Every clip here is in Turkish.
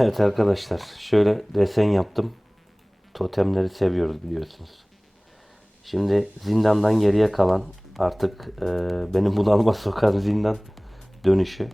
Evet arkadaşlar şöyle desen yaptım. Totemleri seviyoruz biliyorsunuz. Şimdi zindandan geriye kalan artık e, benim bunalıma sokan zindan dönüşü.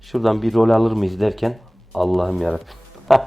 Şuradan bir rol alır mıyız derken Allah'ım yarabbim.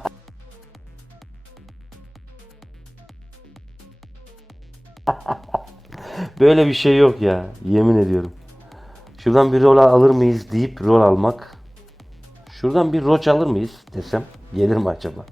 Böyle bir şey yok ya. Yemin ediyorum. Şuradan bir rol alır mıyız deyip rol almak. Şuradan bir roç alır mıyız desem gelir mi acaba?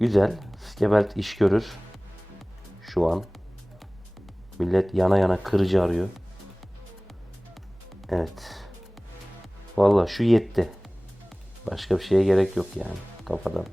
Güzel. Skebelt iş görür. Şu an. Millet yana yana kırıcı arıyor. Evet. Vallahi şu yetti. Başka bir şeye gerek yok yani kafadan.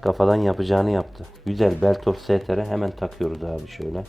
Kafadan yapacağını yaptı. Güzel Belt of STR hemen takıyoruz abi şöyle.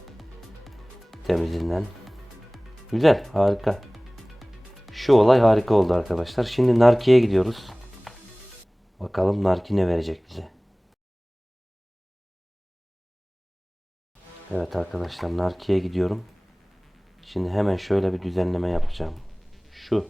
Temizinden. Güzel harika. Şu olay harika oldu arkadaşlar. Şimdi Narki'ye gidiyoruz. Bakalım Narki ne verecek bize. Evet arkadaşlar Narki'ye gidiyorum. Şimdi hemen şöyle bir düzenleme yapacağım. Şu.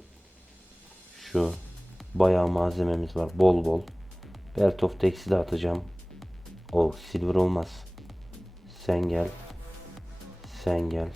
Şu. Bayağı malzememiz var. Bol bol. Belt of Tex'i de atacağım. O silver olmaz. Sen gel. Sen gel.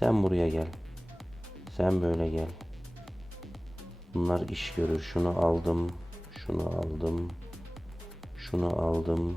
Sen buraya gel. Sen böyle gel. Bunlar iş görür. Şunu aldım. Şunu aldım. Şunu aldım.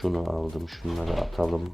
Şunu aldım. Şunları atalım.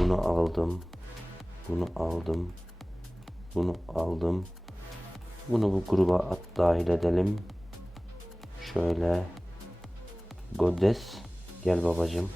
Bunu aldım. Bunu aldım. Bunu aldım. Bunu bu gruba at dahil edelim. Şöyle. Goddess. Gel babacım.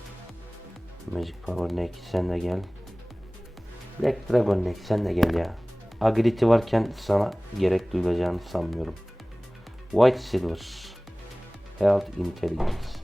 Magic Power Neck sen de gel. Black Dragon Neck sen de gel ya. Agility varken sana gerek duyulacağını sanmıyorum. White Silver. Health Intelligence.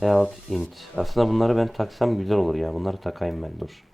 Health Int. Aslında bunları ben taksam güzel olur ya. Bunları takayım ben dur.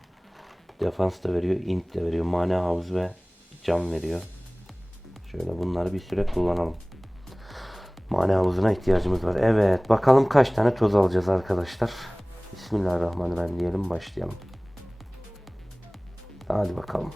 Defans da veriyor, int de veriyor. Mana havuz ve cam veriyor. Şöyle bunları bir süre kullanalım. Mana havuzuna ihtiyacımız var. Evet bakalım kaç tane toz alacağız arkadaşlar. Bismillahirrahmanirrahim diyelim başlayalım. Hadi bakalım.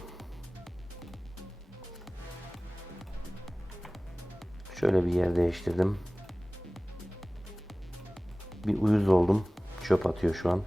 Şöyle bir yer değiştirdim. Bir uyuz oldum. Çöp atıyor şu an.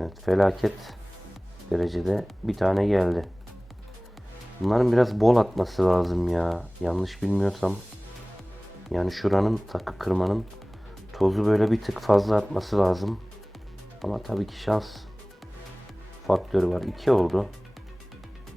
Evet felaket derecede bir tane geldi. Bunların biraz bol atması lazım ya. Yanlış bilmiyorsam. Yani şuranın takı kırmanın tozu böyle bir tık fazla atması lazım. Ama tabii ki şans faktörü var. 2 oldu.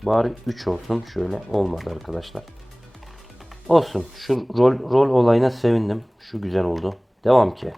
Bari 3 olsun. Şöyle olmadı arkadaşlar. Olsun. Şu rol, rol olayına sevindim. Şu güzel oldu. Devam ki.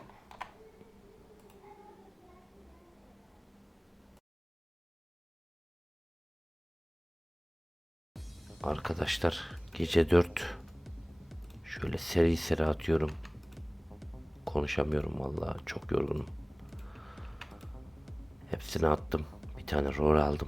Arkadaşlar gece 4 şöyle seri seri atıyorum. Konuşamıyorum vallahi çok yorgunum. Hepsini attım. Bir tane rol aldım.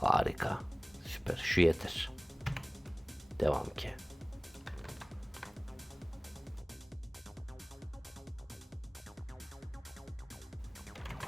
Harika. Süper. Şu yeter. Devam ki.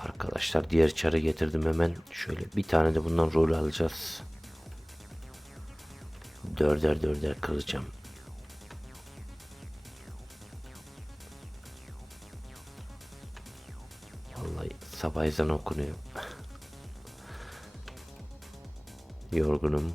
Arkadaşlar diğer çarı getirdim hemen. Şöyle bir tane de bundan rol alacağız. Dörder dörder kıracağım. Vallahi sabah ezanı okunuyor. Yorgunum.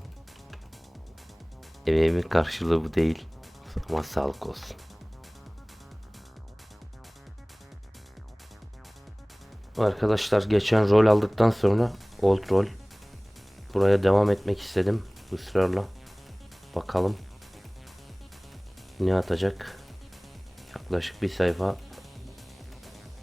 Emeğimin karşılığı bu değil. Ama sağlık olsun. Arkadaşlar geçen rol aldıktan sonra old rol buraya devam etmek istedim ısrarla. Bakalım ne atacak. Yaklaşık bir sayfa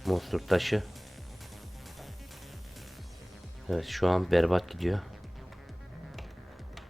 monster taşı. Evet şu an berbat gidiyor.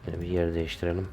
Böyle bir yer değiştirelim.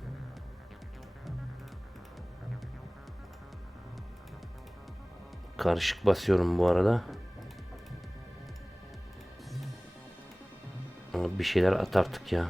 Karışık basıyorum bu arada. Bir şeyler at artık ya.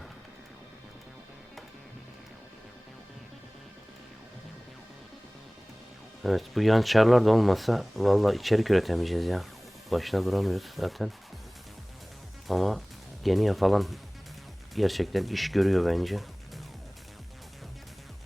Evet bu yan çarlar da olmasa vallahi içerik üretemeyeceğiz ya. Başına duramıyoruz zaten. Ama Geniye falan gerçekten iş görüyor bence.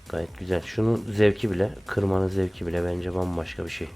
Gayet güzel. Şunun zevki bile, kırmanın zevki bile bence bambaşka bir şey.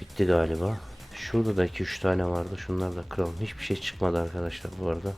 Bitti galiba. Şurada da 2-3 tane vardı. Şunlar da kıralım. Hiçbir şey çıkmadı arkadaşlar bu arada.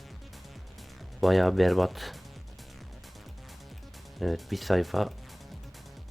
Bayağı berbat. Evet bir sayfa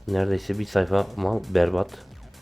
neredeyse bir sayfa mal berbat.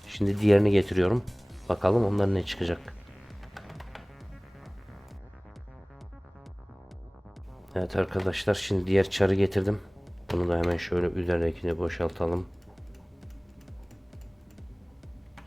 Şimdi diğerini getiriyorum. Bakalım ondan ne çıkacak. Evet arkadaşlar şimdi diğer çarı getirdim. Bunu da hemen şöyle üzerindekini boşaltalım.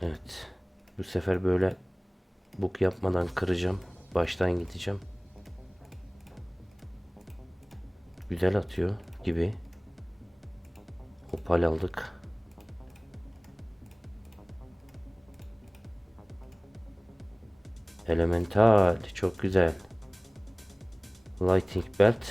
Evet. Bu sefer böyle buk yapmadan kıracağım. Baştan gideceğim. Güzel atıyor gibi. Opal aldık. Elemental çok güzel. Lighting belt.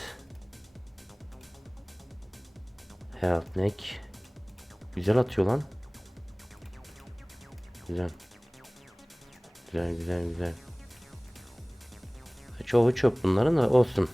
Health neck. Güzel atıyor lan. Güzel. Güzel güzel güzel. Çoğu çöp bunların da olsun.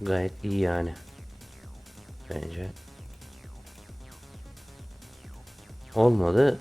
Gayet iyi yani. Bence. Olmadı.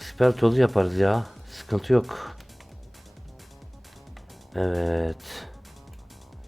Siper tozu yaparız ya. Sıkıntı yok. Evet.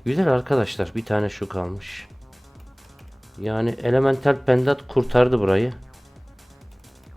Güzel arkadaşlar. Bir tane şu kalmış. Yani Elemental Pendat kurtardı burayı.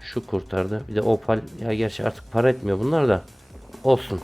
Şu kurtardı. Bir de Opal. Ya gerçi artık para etmiyor bunlar da. Olsun.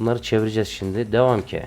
Bunları çevireceğiz şimdi. Devam ki.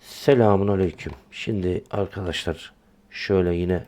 Selamun Aleyküm. Şimdi arkadaşlar şöyle yine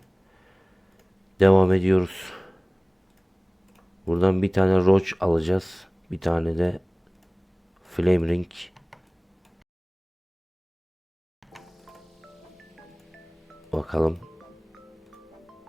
devam ediyoruz. Buradan bir tane Roach alacağız. Bir tane de Flame Ring. Bakalım.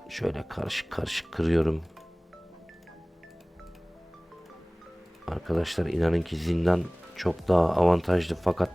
Şöyle karışık karışık kırıyorum. Arkadaşlar inanın ki zindan çok daha avantajlı fakat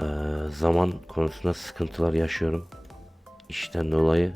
eee, zaman konusunda sıkıntılar yaşıyorum. İşten dolayı.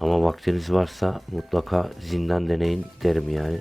Ama vaktiniz varsa mutlaka zindan deneyin derim yani.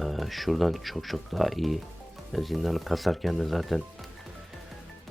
Eee, şuradan çok çok daha iyi. E, Zindanı kasarken de zaten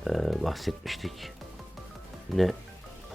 eee, bahsetmiştik. Ne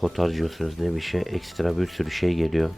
pot harcıyorsunuz ne bir şey. Ekstra bir sürü şey geliyor.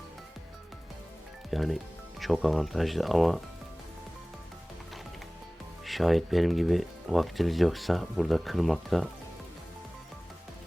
Yani çok avantajlı ama şayet benim gibi vaktiniz yoksa burada kırmakta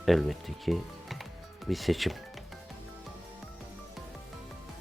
elbette ki bir seçim.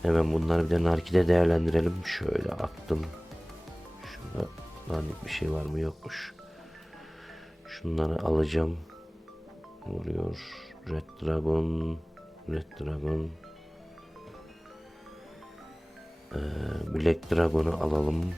Hemen bunları bir de narkide değerlendirelim. Şöyle attım. Şurada lanet bir şey var mı yokmuş. Şunları alacağım. Vuruyor. Red Dragon. Red Dragon. Ee, Black Dragon'u alalım.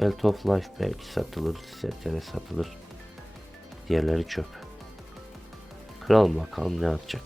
Belt of Life belki satılır. STR satılır. Diğerleri çöp. Kral bakalım ne atacak.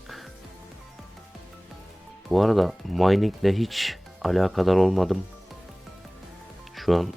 Bu arada miningle hiç alakadar olmadım. Şu an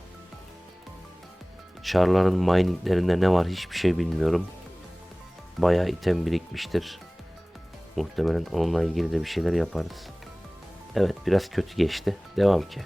Char'ların mininglerinde ne var hiçbir şey bilmiyorum. Bayağı item birikmiştir. Muhtemelen onunla ilgili de bir şeyler yaparız. Evet biraz kötü geçti. Devam ki.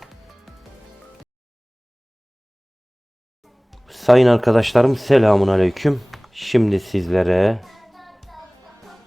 Sayın arkadaşlarım selamun aleyküm. Şimdi sizlere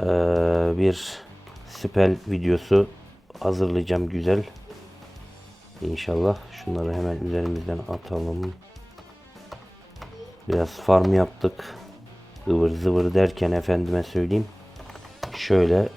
eee, bir spell videosu hazırlayacağım güzel. İnşallah şunları hemen üzerimizden atalım. Biraz farm yaptık. ıvır zıvır derken efendime söyleyeyim. Şöyle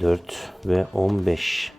4 ve 15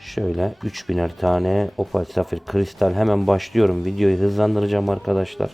Şöyle 3000'er tane opal safir kristal hemen başlıyorum. Videoyu hızlandıracağım arkadaşlar.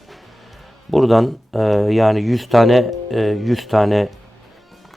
Buradan e, yani 100 tane e, 100 tane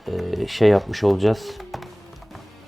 e, şey yapmış olacağız.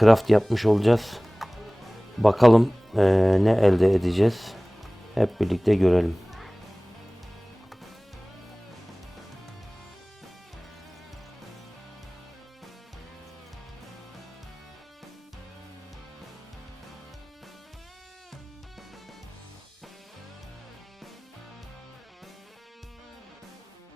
Craft yapmış olacağız. Bakalım e, ne elde edeceğiz. Hep birlikte görelim.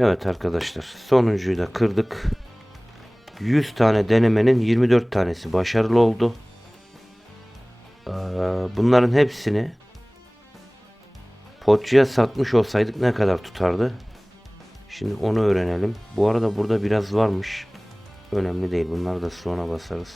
Evet arkadaşlar sonuncuyu da kırdık. 100 tane denemenin 24 tanesi başarılı oldu. Ee, bunların hepsini potçuya satmış olsaydık ne kadar tutardı? Şimdi onu öğrenelim. Bu arada burada biraz varmış. Önemli değil. Bunları da sonra basarız.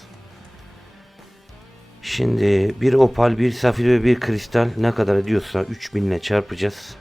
Şimdi bir opal, bir safir ve bir kristal ne kadar ediyorsa 3000 ile çarpacağız.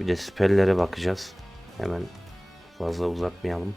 Bir de spellere bakacağız. Hemen fazla uzatmayalım.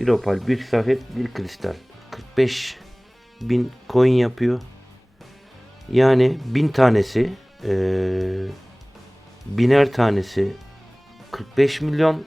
Bir opal, bir safir, bir kristal. 45 bin coin yapıyor. Yani bin tanesi eee, biner tanesi 45 milyon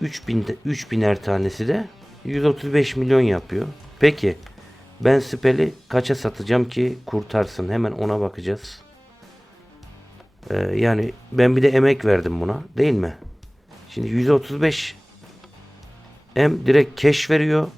3000 de- 3000'er tanesi de 135 milyon yapıyor. Peki ben speli kaça satacağım ki kurtarsın? Hemen ona bakacağız. Ee, yani ben bir de emek verdim buna değil mi? Şimdi 135 hem direkt cash veriyor.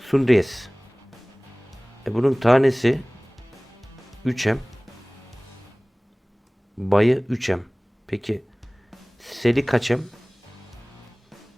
Sundries. E bunun tanesi 3M. Bayı 3M. Peki seli kaçem?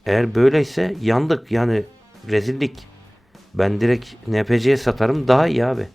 Eğer böyleyse yandık yani rezillik. Ben direkt NPC'ye satarım daha iyi abi.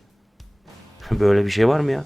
Böyle bir şey var mı ya?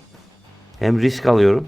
Hem risk alıyorum.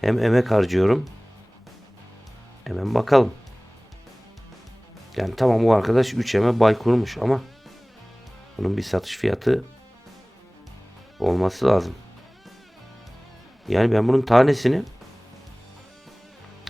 Hem emek harcıyorum. Hemen bakalım. Yani tamam bu arkadaş 3M'e bay kurmuş ama bunun bir satış fiyatı olması lazım. Yani ben bunun tanesini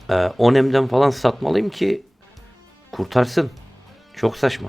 e, 10M'den falan satmalıyım ki kurtarsın. Çok saçma.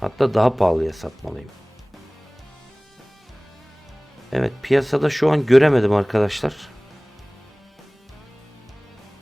Hatta daha pahalıya satmalıyım. Evet piyasada şu an göremedim arkadaşlar.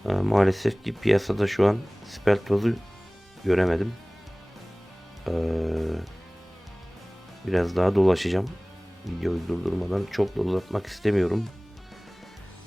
E, maalesef ki piyasada şu an Speltoz'u göremedim. Ee, biraz daha dolaşacağım. Videoyu durdurmadan çok da uzatmak istemiyorum.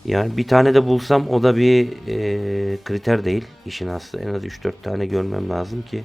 Yani bir tane de bulsam o da bir e, kriter değil. işin aslı. En az 3-4 tane görmem lazım ki.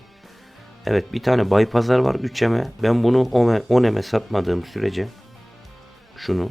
Evet bir tane bay pazar var 3'eme. Ben bunu 10'eme satmadığım sürece şunu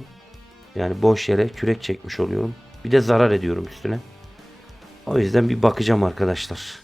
yani boş yere kürek çekmiş oluyorum. Bir de zarar ediyorum üstüne. O yüzden bir bakacağım arkadaşlar.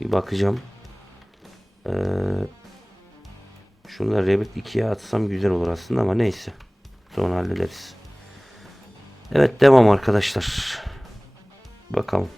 Bir bakacağım. Ee, şunları Revit 2'ye atsam güzel olur aslında ama neyse. Sonra hallederiz. Evet devam arkadaşlar. Bakalım.